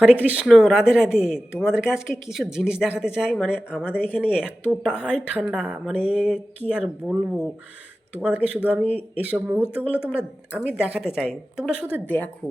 হরে কৃষ্ণ, রাধে রাধে। তোমাদেরকে আজকে কিছু জিনিস দেখাতে চাই। মানে আমাদের এখানে এতটাই ঠান্ডা মানে কি আর বলব? তোমাদেরকে শুধু আমি এইসব মুহূর্তগুলো তোমরা, আমি দেখাতে চাই। তোমরা শুধু দেখো।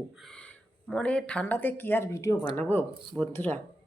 মানে ঠান্ডাতে কি আর ভিডিও বানাবো বন্ধুরা?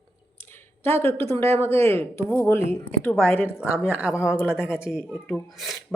যাই হোক একটু তোমরা আমাকে তবুও বলি, একটু বাইরের আমি আবহাওয়াগুলো দেখাচ্ছি, একটু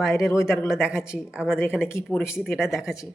বাইরের ওয়েদারগুলো দেখাচ্ছি, আমাদের এখানে কি পরিস্থিতি এটা দেখাচ্ছি।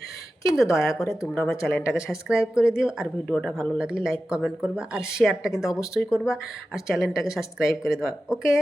কিন্তু দয়া করে তোমরা আমার চ্যানেলটাকে সাবস্ক্রাইব করে দিও, আর ভিডিওটা ভালো লাগলে লাইক কমেন্ট করবা, আর শেয়ারটা কিন্তু অবশ্যই করবা, আর চ্যানেলটাকে সাবস্ক্রাইব করে দেওয়া ওকে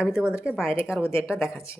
আমি তোমাদেরকে বাইরেকার ওয়েদারটা দেখাচ্ছি।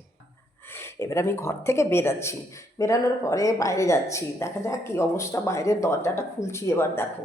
এবার আমি ঘর থেকে বেরাচ্ছি। বেরানোর পরে বাইরে যাচ্ছি। দেখা যাক কী অবস্থা, বাইরের দরজাটা খুলছি এবার, দেখো।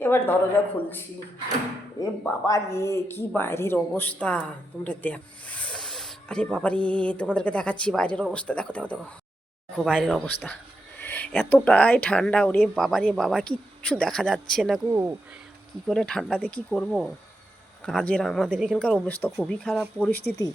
এবার দরজা খুলছি। এ বাবা রে, কি বাইরের অবস্থা? তোমরা দেখ। আরে বাবা রে, তোমাদেরকে দেখাচ্ছি বাইরের অবস্থা। দেখো দেখো দেখো। দেখো বাইরের অবস্থা। এতটাই ঠান্ডা ওরে বাবা রে, বাবা, কিচ্ছু দেখা যাচ্ছে না গো। কী করে ঠান্ডাতে কি করব? কাজের আমাদের এখানকার অবস্থা খুবই খারাপ, পরিস্থিতি।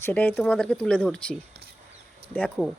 সেটাই তোমাদেরকে তুলে ধরছি। দেখো,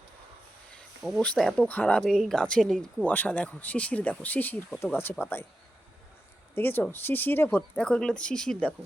অবস্থা এত খারাপ এই গাছের কুয়াশা, দেখো, শিশির দেখো, শিশির কত গাছে পাতায়। দেখেছ? শিশিরে ভর্তি, দেখো এগুলো শিশির দেখো।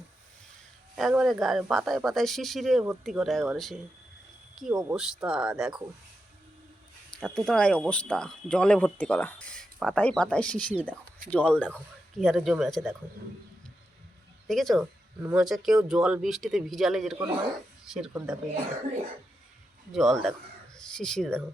একবারে পাতায় পাতায় শিশিরে ভর্তি করে একবারে সে। কি অবস্থা, দেখো। এতটাই অবস্থা, জলে ভর্তি করা। পাতায় পাতায় শিশির দেখো, জল দেখো, কী হারে জমে আছে দেখো। দেখেছ? মনে হচ্ছে কেউ জল বৃষ্টিতে ভিজালে যেরকম হয়, সেরকম দেখো। জল দেখো, শিশির দেখো।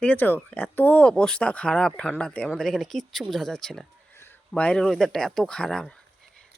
দেখেছ? এত অবস্থা খারাপ ঠান্ডাতে, আমাদের এখানে কিচ্ছু বোঝা যাচ্ছে না। বাইরের ওয়েদারটা এত খারাপ।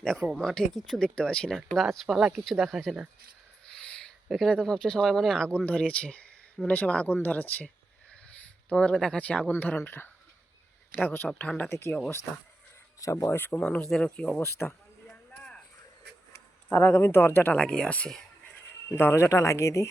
দেখো, মাঠে কিচ্ছু দেখতে পাচ্ছি না, গাছপালা কিচ্ছু দেখা যাচ্ছে না। এখানে তো ভাবছে সবাই মনে আগুন ধরিয়েছে, মনে সব আগুন ধরাচ্ছে। তোমাদেরকে দেখাচ্ছি আগুন ধরানোটা। দেখো সব ঠান্ডাতে কি অবস্থা, সব বয়স্ক মানুষদেরও কি অবস্থা। তার আগে আমি দরজাটা লাগিয়ে আসি, দরজাটা লাগিয়ে দিই।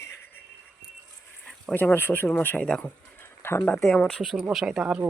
ওই যে আমার শ্বশুর মশাই দেখো। ঠান্ডাতে আমার শ্বশুর মশাই তো আরও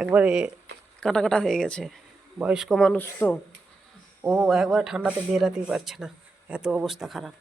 একবারে কাটা কাটা হয়ে গেছে। বয়স্ক মানুষ তো। ও একবার ঠান্ডাতে বেরাতেই পারছে না। এত অবস্থা খারাপ।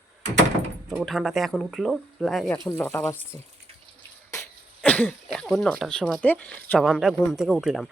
তবু ঠান্ডাতে এখন উঠল, প্রায় এখন নটা বাজছে। এখন নটার সময়তে সব আমরা ঘুম থেকে উঠলাম।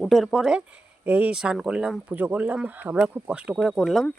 উঠার পরে এই স্নান করলাম, পুজো করলাম। আমরা খুব কষ্ট করে করলাম।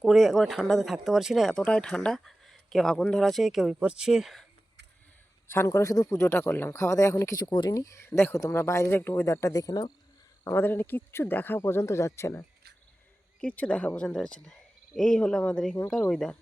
করে একবার ঠান্ডাতে থাকতে পারছি না, এতটাই ঠান্ডা। কেউ আগুন ধরাছে কেউ ই করছে। স্নান করে শুধু পুজোটা করলাম। খাওয়া দাওয়া এখনও কিছু করিনি। দেখো তোমরা বাইরের একটু ওয়েদারটা দেখে নাও। আমাদের এখানে কিচ্ছু দেখা পর্যন্ত যাচ্ছে না। কিচ্ছু দেখা পর্যন্ত যাচ্ছে না। এই হলো আমাদের এখানকার ওয়েদার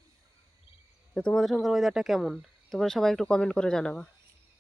তো তোমাদের এখানকার ওয়েদারটা কেমন? তোমরা সবাই একটু কমেন্ট করে জানাবা।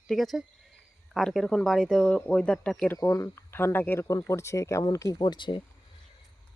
ঠিক আছে? কার কীরকম বাড়িতে ওয়েদারটা কীরকম? ঠান্ডা কীরকম পড়ছে? কেমন কি পড়ছে?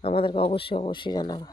আমাদেরকে অবশ্যই অবশ্যই জানাবা।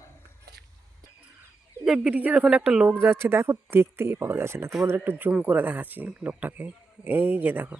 যে ব্রিজের ওখানে একটা লোক যাচ্ছে, দেখো দেখতেই পাওয়া যাচ্ছে না। তোমাদের একটু জুম করে দেখাচ্ছি লোকটাকে। এই যে দেখো,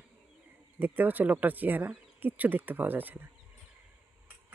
দেখতে পাচ্ছ লোকটার চেহারা? কিচ্ছু দেখতে পাওয়া যাচ্ছে না।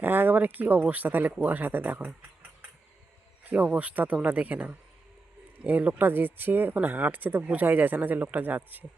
একবারে কি অবস্থা তাহলে কুয়াশাতে দেখো। কি অবস্থা তোমরা দেখে নাও। এই লোকটা যাচ্ছে ওখানে হাঁটছে তো বোঝাই যাচ্ছে না যে লোকটা যাচ্ছে।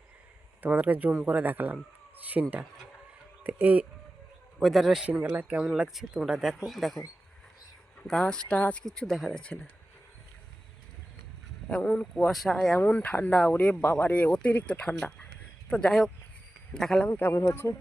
তোমাদেরকে জুম করে দেখালাম সিনটা। তো এই ওয়েদারের সিনগুলো কেমন লাগছে তোমরা দেখো দেখো। গাছ টাছ কিচ্ছু দেখা যাচ্ছে না। এমন কুয়াশা, এমন ঠান্ডা, ওরে বাবারে অতিরিক্ত ঠান্ডা। তো যাই হোক, দেখালাম কেমন হচ্ছে।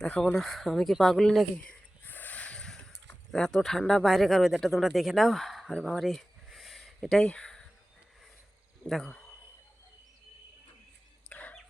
দেখাবো না, আমি কি পাগলি নাকি? এত ঠান্ডা বাইরেকার ওয়েদারটা তোমরা দেখে নাও। আরে বাবারে, এটাই। দেখো।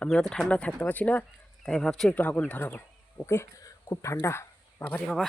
আমি অত ঠান্ডা থাকতে পারছি না, তাই ভাবছি একটু আগুন ধরাবো। ওকে, খুব ঠান্ডা। বাবারে বাবা।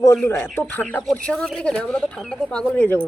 বন্ধুরা, এত ঠান্ডা পড়ছে আমাদের এখানে, আমরা তো ঠান্ডাতে পাগল হয়ে যাব।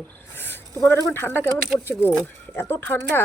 তোমাদের এখন ঠান্ডা কেমন পড়ছে গো? এত ঠান্ডা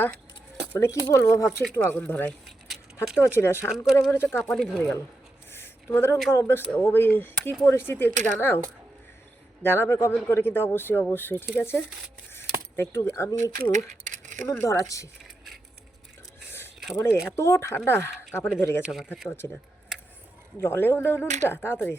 মানে কি বলব, ভাবছি একটু আগুন ধরাই। থাকতে পারছি না, স্নান করে মনে হচ্ছে কাঁপানি ধরে গেল। তোমাদের ওখানকার ও কী পরিস্থিতি একটু জানাও। জানাবে কমেন্ট করে কিন্তু অবশ্যই অবশ্যই, ঠিক আছে? একটু, আমি একটু উনুন ধরাচ্ছি। তারপরে এত ঠান্ডা কাঁপানি ধরে গেছে আমার, থাকতে পারছি না। জলেও না উনুনটা, তাড়াতাড়ি।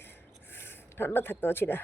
ঠান্ডা থাকতে পারছি না।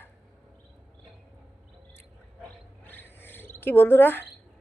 কি বন্ধুরা,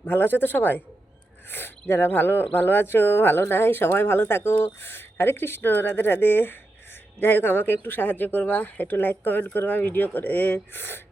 ভালো আছো তো সবাই? যারা ভালো ভালো আছো, ভালো নাই, সবাই ভালো থাকো। হরে কৃষ্ণ, রাধে রাধে। যাই হোক আমাকে একটু সাহায্য করবা, একটু লাইক কমেন্ট করবা ভিডিও করে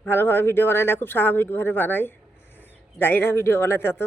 ভালোভাবে ভিডিও বানাই না, খুব স্বাভাবিকভাবে বানাই জানি না ভিডিও বানাতে অত।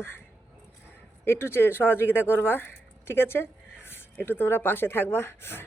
একটু সহযোগিতা করবা, ঠিক আছে? একটু তোমরা পাশে থাকবা।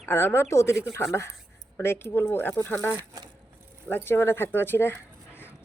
আর আমার তো অতিরিক্ত ঠান্ডা মানে কি বলব, এত ঠান্ডা লাগছে মানে থাকতে পারছি না।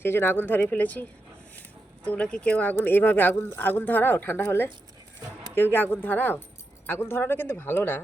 সেই জন্য আগুন ধরিয়ে ফেলেছি। তোমরা কি কেউ আগুন এইভাবে আগুন আগুন ধরাও? ঠান্ডা হলে? কেউ কি আগুন ধরাও? আগুন ধরানো কিন্তু ভালো না।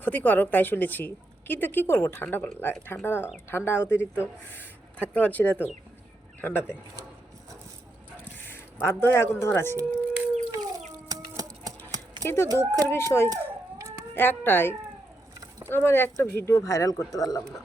ক্ষতিকারক তাই শুনেছি। কিন্তু কি করব? ঠান্ডা ঠান্ডা ঠান্ডা অতিরিক্ত থাকতে পারছি না তো, ঠান্ডাতে। বাধ্য হয়ে আগুন ধরাছি কিন্তু দুঃখের বিষয় একটাই, আমার একটা ভিডিও ভাইরাল করতে পারলাম না।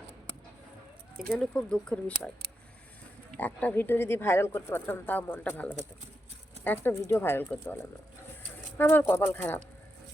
এই জন্য খুব দুঃখের বিষয়। একটা ভিডিও যদি ভাইরাল করতে পারতাম, তাও মনটা ভালো হতো। একটা ভিডিও ভাইরাল করতে পারলাম না। আমার কপাল খারাপ।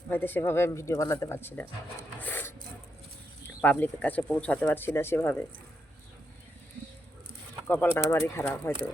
হয়তো সেভাবে আমি ভিডিও বানাতে পারছি না। পাবলিকের কাছে পৌঁছাতে পারছি না সেভাবে। কপালটা আমারই খারাপ হয়তো।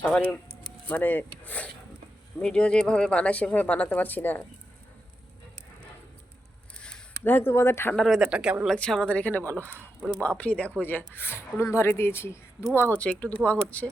সবারই মানে ভিডিও যেভাবে বানায় সেভাবে বানাতে পারছি না। দেখ তোমাদের ঠান্ডার ওয়েদারটা কেমন লাগছে আমাদের এখানে বলো। ওরে বাপরি, দেখো যে উনুন ধরে দিয়েছি। ধোঁয়া হচ্ছে, একটু ধোঁয়া হচ্ছে।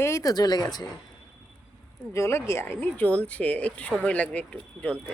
এই তো জ্বলে গেছে। জ্বলে গেয়নি জ্বলছে, একটু সময় লাগবে একটু জ্বলতে।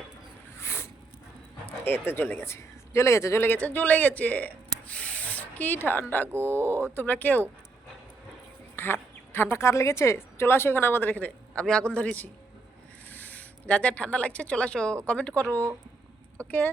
এই তো জ্বলে গেছে জ্বলে গেছে জ্বলে গেছে জ্বলে গেছে। কি ঠান্ডা গো, তোমরা কেউ? হাত, ঠান্ডা কার লেগেছে? চলে আসো এখানে আমাদের এখানে, আমি আগুন ধরেছি যা যা ঠান্ডা লাগছে, চলে আসো কমেন্ট করো, ওকে?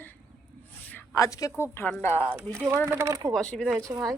আজকে খুব ঠান্ডা, ভিডিও বানানোটা আমার খুব অসুবিধা হয়েছে ভাই।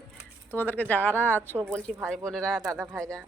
তোমাদেরকে যারা আছো, বলছি ভাই বোনেরা, দাদা ভাইরা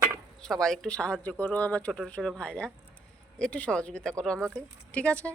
সবাই একটু সাহায্য করো আমার ছোটো ছোটো ভাইরা। একটু সহযোগিতা করো আমাকে, ঠিক আছে?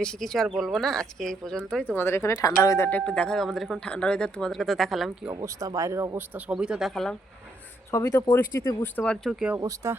বেশি কিছু আর বলব না, আজকে এই পর্যন্তই। তোমাদের এখানে ঠান্ডার ওয়েদারটা একটু দেখাবে, আমাদের এখন ঠান্ডার ওয়েদার তোমাদেরকে তো দেখালাম, কি অবস্থা, বাইরের অবস্থা, সবই তো দেখালাম। সবই তো পরিস্থিতি, বুঝতে পারছ কী অবস্থা।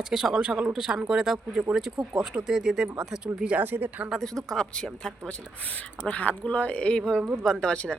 আজকে সকাল সকাল উঠে স্নান করে তাও পুজো করেছি, খুব কষ্টতে দিয়ে মাথা চুল ভিজা আছে, দিয়ে ঠান্ডাতে শুধু কাঁপছি, আমি থাকতে পারছি না। আমার হাতগুলো এইভাবে মুড বাঁধতে পারছি না।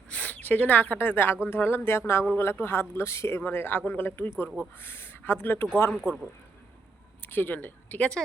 সেই জন্য আঁকাটা আগুন ধরালাম, দিয়ে এখন আঙুলগুলো একটু হাতগুলো মানে আগুনগুলো একটু ই করব, হাতগুলো একটু গরম করব, সেই জন্যে, ঠিক আছে?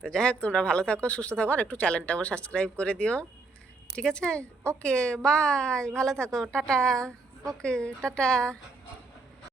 তো যাই হোক, তোমরা ভালো থাকো, সুস্থ থাকো, আর একটু চ্যানেলটা আমার সাবস্ক্রাইব করে দিও, ঠিক আছে? ওকে, বাই, ভালো থাকো, টাটা, ওকে, টাটা।